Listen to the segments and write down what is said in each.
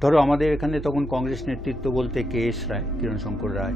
ধরো আমাদের এখানে তখন কংগ্রেস নেতৃত্ব বলতে কে এস রায় কিরণ শঙ্কর রায়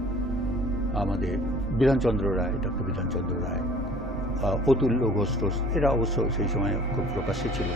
আমাদের বিধানচন্দ্র রায় ডক্টর বিধানচন্দ্র রায় আহ, অতুল্য ঘোষ এরা অবশ্য সেই সময় খুব প্রকাশ্যে ছিল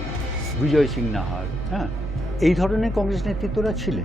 বিজয় সিং নাহার হ্যাঁ এই ধরনের কংগ্রেস নেতৃত্বরা ছিলেন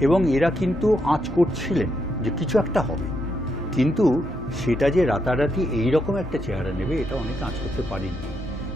এবং এরা কিন্তু আঁচ করছিলেন যে কিছু একটা হবে। কিন্তু সেটা যে রাতারাতি এই রকম একটা চেহারা নেবে এটা অনেকে আঁচ করতে পারেনি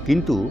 কিন্তু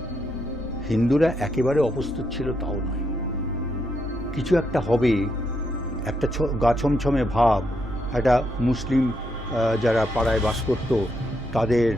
হিন্দুরা একেবারে অপ্রস্তুত ছিল তাও নয়। কিছু একটা হবে, একটা গা ছমছমে ভাব, একটা মুসলিম যারা পাড়ায় বাস করত, তাদের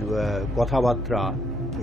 কথাবার্তা,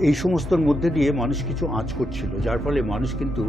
এই সমস্তর মধ্যে দিয়ে মানুষ কিছু আঁচ করছিল। যার ফলে মানুষ কিন্তু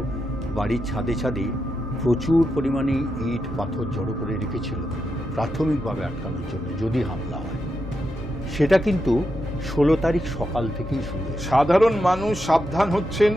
বাড়ির ছাদে ছাদে প্রচুর পরিমাণে ইট, পাথর জড়ো করে রেখেছিল, প্রাথমিকভাবে আটকানোর জন্য, যদি হামলা হয়। সেটা কিন্তু ষোলো তারিখ সকাল থেকেই শুরু সাধারণ মানুষ সাবধান হচ্ছেন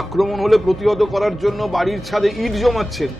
আক্রমণ হলে প্রতিহত করার জন্য বাড়ির ছাদে ইট জমাচ্ছেন।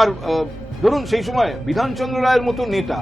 আর ধরুন সেই সময় বিধানচন্দ্র রায়ের মতো নেতা,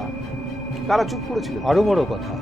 তারা চুপ করেছিল আরও বড় কথা,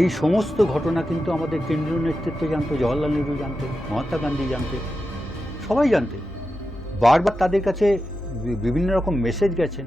এই সমস্ত ঘটনা কিন্তু আমাদের কেন্দ্রীয় নেতৃত্ব জানতো, জওয়াহরলাল নেহরু জানতেন মহাত্মা গান্ধী জানতেন সবাই জানতেন বারবার তাদের কাছে বিভিন্ন রকম মেসেজ গেছেন